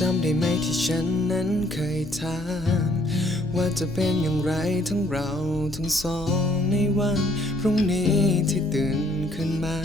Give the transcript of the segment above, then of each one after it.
จำได้ไหมที่ฉันนั้นเคยถาม ว่าจะเป็นอย่างไรทั้งเราทั้งสองในวันพรุ่งนี้ที่ตื่นขึ้นมา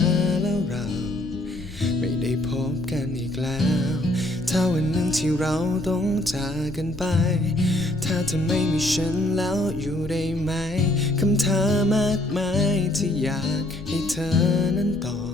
แล้วเรา ไม่ได้พบกันอีกแล้ว ถ้าวันหนึ่งที่เราต้องจากกันไป ถ้าเธอไม่มีฉันแล้วอยู่ได้ไหมคำถามมากมายที่อยากให้เธอนั้นตอบ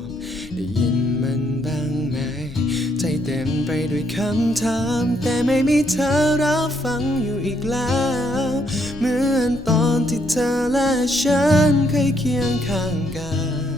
ด้วยคำถาม แต่ไม่มีเธอรับฟังอยู่อีกแล้ว เหมือนตอนที่เธอและฉันเคยเคียงข้างกัน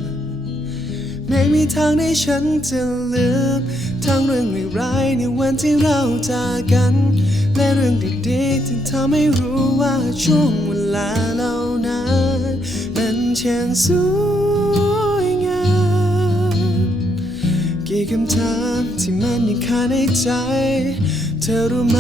ไม่มีทางให้ฉันจะลืมทั้งเรื่องร้ายในวันที่เราจากกัน และเรื่องดีๆที่ทำให้รู้ว่าช่วงเวลาเหล่านั้นมันเช่างสว กี่คำถามที่มันยังคาในใจ เธอรู้ไหม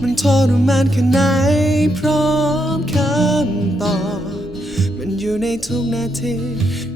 มันทรมานแค่ไหน พร้อมคำตอบ มันอยู่ในทุกนาที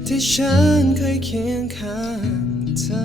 ที่ฉันเคยเคียงข้างเธอ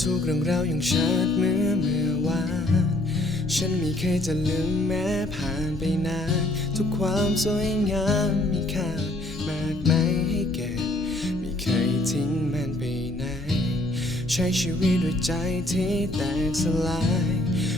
ทุกเรื่องราวยังชัดเมื่อเมื่อวาน ฉันไม่เคยจะลืมแม้ผ่านไปนาน ทุกความสวยงามมีค่ามากมายให้เก็บ ไม่เคยทิ้งมันไปไหน ใช้ชีวิตด้วยใจที่แตกสลาย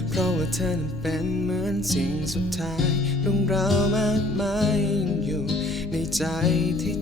เพราะว่าเธอนั้นเป็นเหมือนสิ่งสุดท้ายเรื่องราวมากมายยังอยู่ในใจที่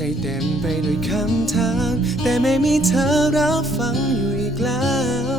ใจเต็มไปด้วยคำถาม แต่ไม่มีเธอรับฟังอยู่อีกแล้ว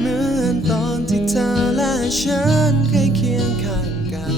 เหมือนตอนที่เธอและฉันเคยเคียงข้างกัน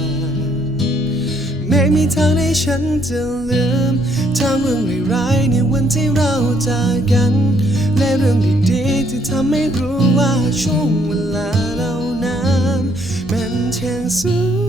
ไม่มีทางให้ฉันจะลืมทางเรื่องร้ายในวันที่เราจากกัน และเรื่องดีๆที่ทำให้รู้ว่าช่วงเวลาเหล่านั้นมันช่างสว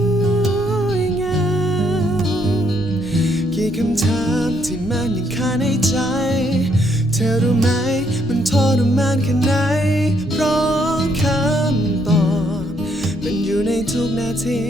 กี่คำถามที่มันยังคาในใจ เธอรู้ไหมมันทรมานแค่ไหน เพราะคำตอบ มันอยู่ในทุกนาที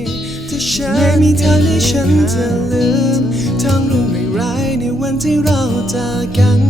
ที่ฉันไม่มีทางให้ฉันจะลืม ทั้งเรื่องร้ายๆในวันที่เราจากกัน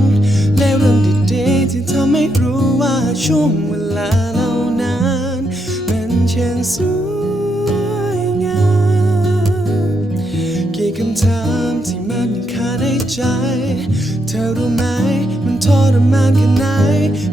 และเรื่องดีๆที่ทำให้รู้ว่าช่วงเวลาเหล่านั้นมันเช่างสวยงามกี่คำถาม ใจ เธอรู้ไหมมันทรมานแค่ไหน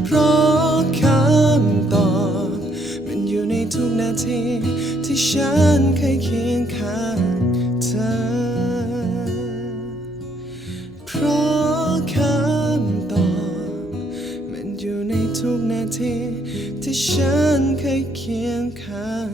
เพราะคำตอบ มันอยู่ในทุกนาที ที่ฉันเคยเคียงข้างเธอ เพราะคำตอบ มันอยู่ในทุกนาที ที่ฉันเคยเคียงข้าง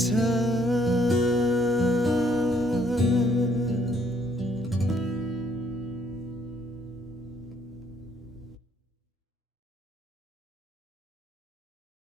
เธอ